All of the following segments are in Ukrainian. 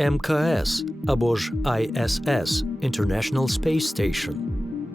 МКС або ж ISS International Space Station.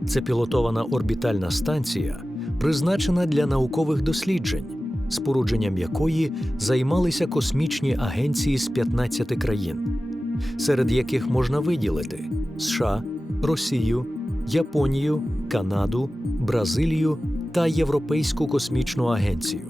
Це пілотована орбітальна станція, призначена для наукових досліджень, спорудженням якої займалися космічні агенції з 15 країн, серед яких можна виділити США, Росію, Японію, Канаду, Бразилію та Європейську космічну агенцію.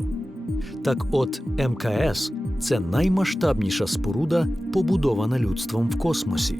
Так от МКС це наймасштабніша споруда, побудована людством в космосі.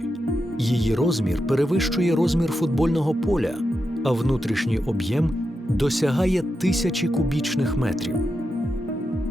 Її розмір перевищує розмір футбольного поля, а внутрішній об'єм досягає тисячі кубічних метрів.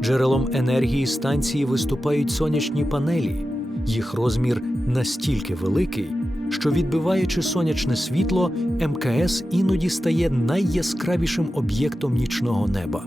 Джерелом енергії станції виступають сонячні панелі. Їх розмір настільки великий, що відбиваючи сонячне світло, МКС іноді стає найяскравішим об'єктом нічного неба.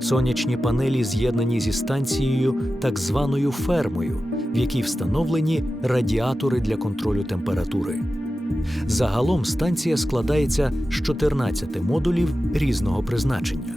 Сонячні панелі з'єднані зі станцією так званою фермою, в якій встановлені радіатори для контролю температури. Загалом станція складається з 14 модулів різного призначення.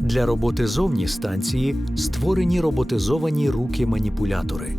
Для роботи зовні станції створені роботизовані руки-маніпулятори.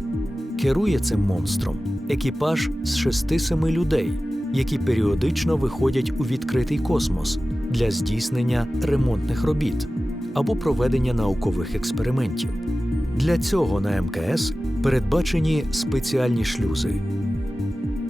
Керує цим монстром екіпаж з 6-7 людей, які періодично виходять у відкритий космос для здійснення ремонтних робіт або проведення наукових експериментів. Для цього на МКС передбачені спеціальні шлюзи.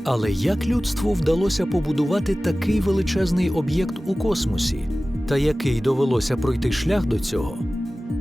Але як людству вдалося побудувати такий величезний об'єкт у космосі, та який довелося пройти шлях до цього?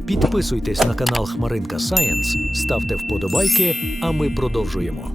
Підписуйтесь на канал Хмаринка Сайенс, ставте вподобайки, а ми продовжуємо.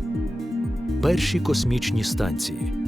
Перші космічні станції.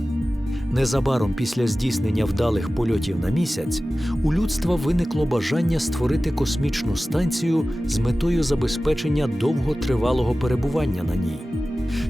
Незабаром після здійснення вдалих польотів на місяць у людства виникло бажання створити космічну станцію з метою забезпечення довготривалого перебування на ній.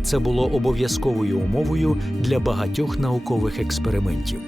Це було обов'язковою умовою для багатьох наукових експериментів.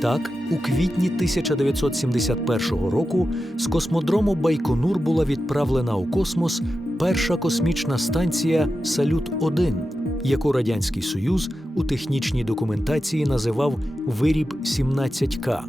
Так, у квітні 1971 року з космодрому Байконур була відправлена у космос перша космічна станція Салют 1 яку Радянський Союз у технічній документації називав Виріб 17К.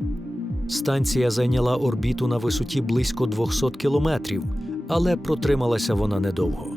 Станція зайняла орбіту на висоті близько 200 кілометрів, але протрималася вона недовго.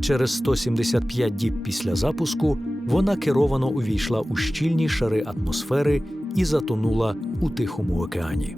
Через 175 діб після запуску вона керовано увійшла у щільні шари атмосфери і затонула у Тихому океані.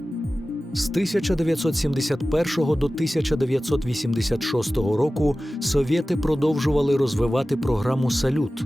З 1971 до 1986 року совєти продовжували розвивати програму Салют.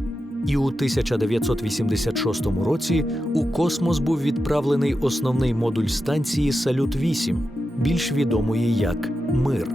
І у 1986 році у космос був відправлений основний модуль станції Салют 8 більш відомої як Мир.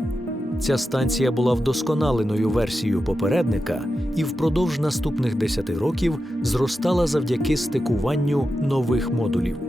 Ця станція була вдосконаленою версією попередника і впродовж наступних 10 років зростала завдяки стикуванню нових модулів.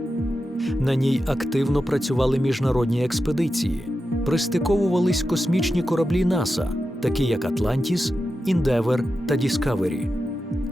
На ній активно працювали міжнародні експедиції, пристиковувались космічні кораблі НАСА, такі як Атлантіс, Індевер та Діскавері.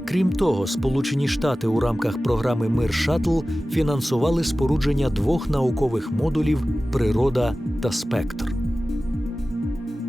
Крім того, Сполучені Штати у рамках програми Мир Шаттл фінансували спорудження двох наукових модулів Природа та Спектр.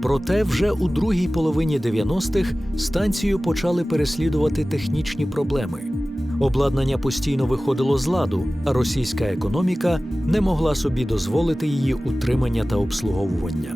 Проте вже у другій половині 90-х станцію почали переслідувати технічні проблеми. Обладнання постійно виходило з ладу, а російська економіка не могла собі дозволити її утримання та обслуговування.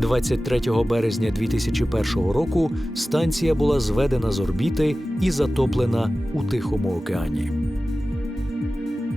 23 березня 2001 року станція була зведена з орбіти і затоплена у Тихому океані.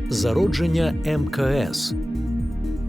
Зародження МКС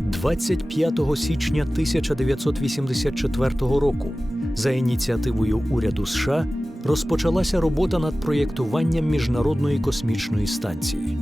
25 січня 1984 року за ініціативою уряду США розпочалася робота над проєктуванням міжнародної космічної станції.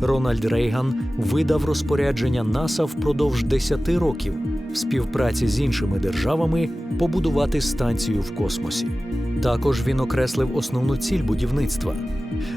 Рональд Рейган видав розпорядження НАСА впродовж 10 років в співпраці з іншими державами побудувати станцію в космосі. Також він окреслив основну ціль будівництва.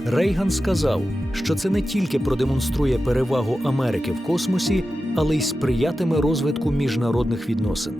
Рейган сказав, що це не тільки продемонструє перевагу Америки в космосі, але й сприятиме розвитку міжнародних відносин.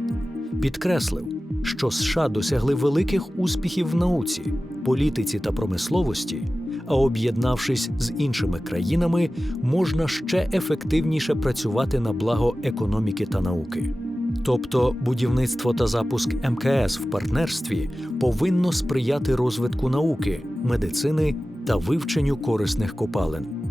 Підкреслив, що США досягли великих успіхів в науці, політиці та промисловості, а об'єднавшись з іншими країнами, можна ще ефективніше працювати на благо економіки та науки. Тобто будівництво та запуск МКС в партнерстві повинно сприяти розвитку науки, медицини та вивченню корисних копалин.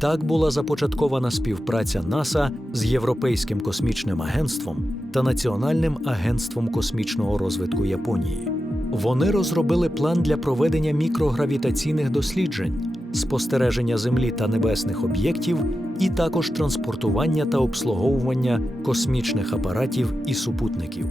Так була започаткована співпраця НАСА з Європейським космічним агентством та Національним агентством космічного розвитку Японії. Вони розробили план для проведення мікрогравітаційних досліджень, спостереження Землі та небесних об'єктів, і також транспортування та обслуговування космічних апаратів і супутників.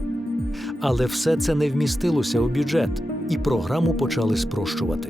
Але все це не вмістилося у бюджет, і програму почали спрощувати.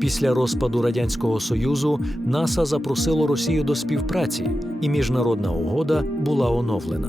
Після розпаду Радянського Союзу НАСА запросило Росію до співпраці, і міжнародна угода була оновлена.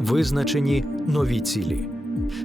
Визначені нові цілі.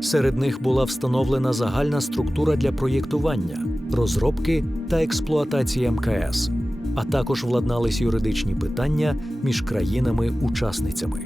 Серед них була встановлена загальна структура для проєктування, розробки та експлуатації МКС, а також владнались юридичні питання між країнами-учасницями.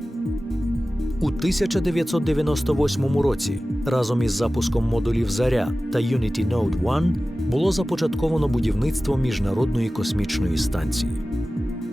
У 1998 році разом із запуском модулів Заря та Unity Node 1 було започатковано будівництво міжнародної космічної станції.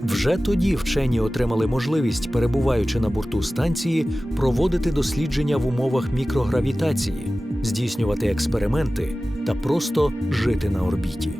Вже тоді вчені отримали можливість, перебуваючи на борту станції, проводити дослідження в умовах мікрогравітації, здійснювати експерименти та просто жити на орбіті.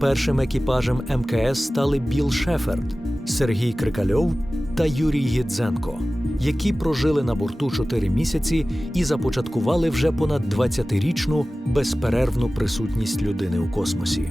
Першим екіпажем МКС стали Біл Шеферд, Сергій Крикальов та Юрій Гідзенко, які прожили на борту 4 місяці і започаткували вже понад 20-річну безперервну присутність людини у космосі.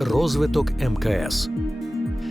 Розвиток МКС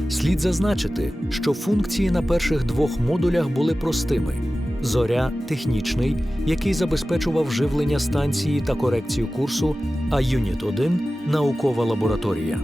Слід зазначити, що функції на перших двох модулях були простими: зоря технічний, який забезпечував живлення станції та корекцію курсу, а Юніт 1 наукова лабораторія.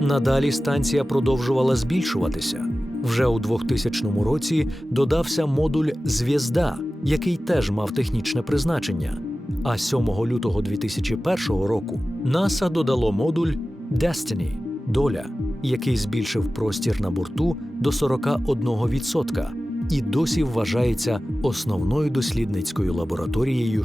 Надалі станція продовжувала збільшуватися. Вже у 2000 році додався модуль Звізда, який теж мав технічне призначення. А 7 лютого 2001 року НАСА додало модуль Destiny доля, який збільшив простір на борту до 41% і досі вважається основною дослідницькою лабораторією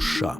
США.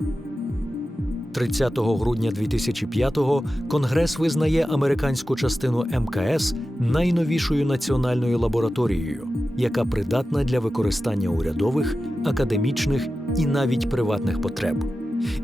30 грудня 2005-го Конгрес визнає американську частину МКС найновішою національною лабораторією, яка придатна для використання урядових, академічних і навіть приватних потреб.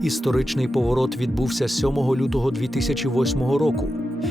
Історичний поворот відбувся 7 лютого 2008 року.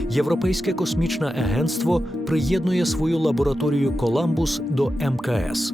Європейське космічне агентство приєднує свою лабораторію Коламбус до МКС.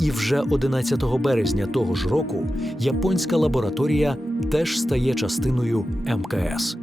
І вже 11 березня того ж року японська лабораторія теж стає частиною МКС.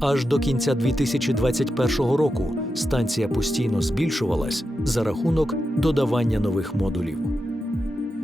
Аж до кінця 2021 року станція постійно збільшувалась за рахунок додавання нових модулів.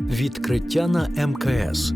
Відкриття на МКС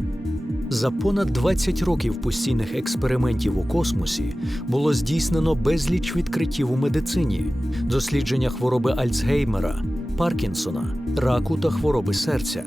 за понад 20 років постійних експериментів у космосі було здійснено безліч відкриттів у медицині, дослідження хвороби Альцгеймера, Паркінсона, раку та хвороби серця.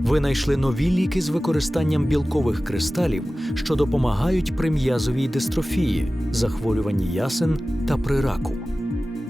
Винайшли нові ліки з використанням білкових кристалів, що допомагають при м'язовій дистрофії, захворюванні ясен та при раку.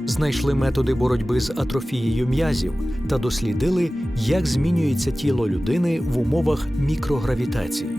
Знайшли методи боротьби з атрофією м'язів та дослідили, як змінюється тіло людини в умовах мікрогравітації.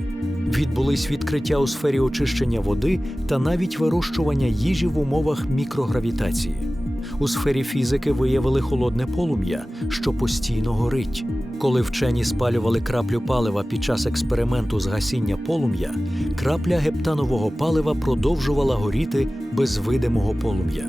Відбулись відкриття у сфері очищення води та навіть вирощування їжі в умовах мікрогравітації. У сфері фізики виявили холодне полум'я, що постійно горить. Коли вчені спалювали краплю палива під час експерименту з гасіння полум'я, крапля гептанового палива продовжувала горіти без видимого полум'я.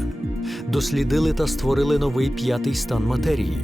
Дослідили та створили новий п'ятий стан матерії.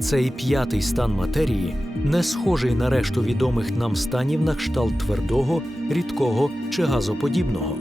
Цей п'ятий стан матерії не схожий на решту відомих нам станів на кшталт твердого, рідкого чи газоподібного.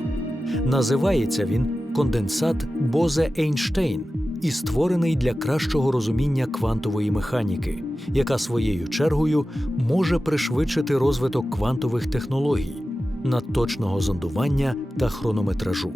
Називається він конденсат Бозе Ейнштейн і створений для кращого розуміння квантової механіки, яка своєю чергою може пришвидшити розвиток квантових технологій, надточного зондування та хронометражу.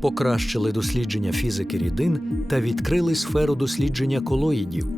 Покращили дослідження фізики рідин та відкрили сферу дослідження колоїдів.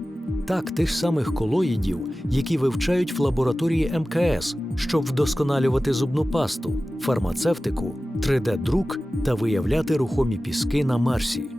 Так, тих самих колоїдів, які вивчають в лабораторії МКС, щоб вдосконалювати зубну пасту, фармацевтику, 3D-друк та виявляти рухомі піски на Марсі.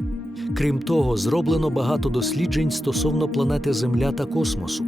Крім того, зроблено багато досліджень стосовно планети Земля та космосу.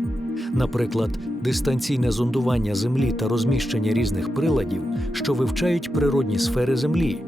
Наприклад, дистанційне зондування Землі та розміщення різних приладів, що вивчають природні сфери Землі.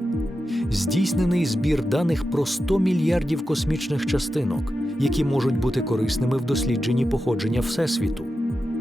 Здійснений збір даних про 100 мільярдів космічних частинок, які можуть бути корисними в дослідженні походження Всесвіту.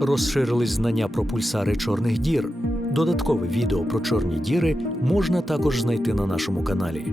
Розширились знання про пульсари чорних дір. Додаткове відео про чорні діри можна також знайти на нашому каналі.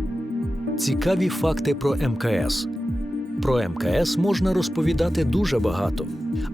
Цікаві факти про МКС. Про МКС можна розповідати дуже багато,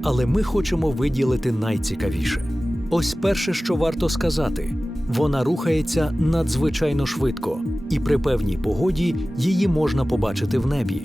але ми хочемо виділити найцікавіше. Ось перше, що варто сказати: Вона рухається надзвичайно швидко, і при певній погоді її можна побачити в небі.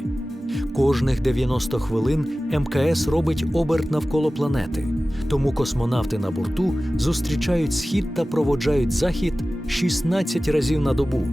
Кожних 90 хвилин МКС робить оберт навколо планети, тому космонавти на борту зустрічають схід та проводжають захід 16 разів на добу.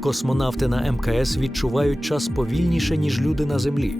Космонавти на МКС відчувають час повільніше, ніж люди на Землі.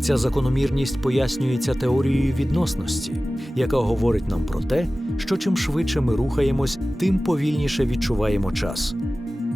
Ця закономірність пояснюється теорією відносності, яка говорить нам про те, що чим швидше ми рухаємось, тим повільніше відчуваємо час.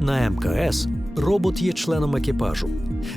На МКС робот є членом екіпажу.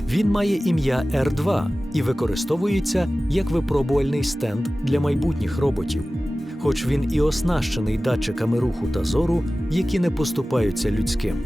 Він має ім'я Р2 і використовується як випробувальний стенд для майбутніх роботів. Хоч він і оснащений датчиками руху та зору, які не поступаються людським.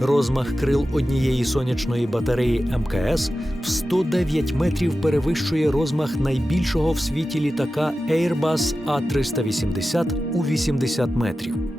Розмах крил однієї сонячної батареї МКС в 109 метрів перевищує розмах найбільшого в світі літака Airbus A380 у 80 метрів.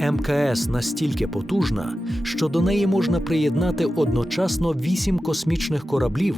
МКС настільки потужна, що до неї можна приєднати одночасно 8 космічних кораблів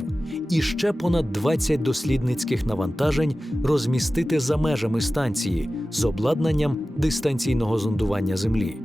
і ще понад 20 дослідницьких навантажень розмістити за межами станції з обладнанням дистанційного зондування Землі.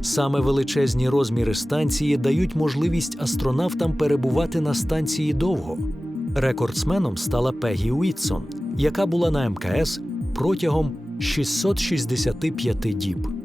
Саме величезні розміри станції дають можливість астронавтам перебувати на станції довго. Рекордсменом стала Пегі Уітсон, яка була на МКС протягом 665 діб.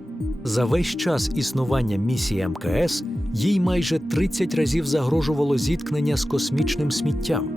За весь час існування місії МКС їй майже 30 разів загрожувало зіткнення з космічним сміттям.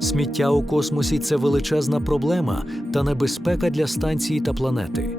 Сміття у космосі це величезна проблема та небезпека для станції та планети.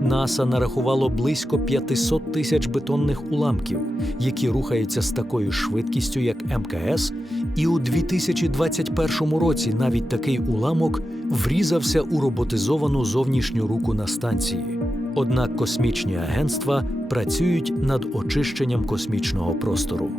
НАСА нарахувало близько 500 тисяч бетонних уламків, які рухаються з такою швидкістю, як МКС, і у 2021 році навіть такий уламок врізався у роботизовану зовнішню руку на станції. Однак космічні агентства працюють над очищенням космічного простору.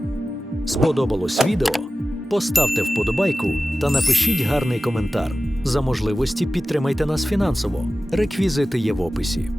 Сподобалось відео? Поставте вподобайку та напишіть гарний коментар. За можливості підтримайте нас фінансово. Реквізити є в описі.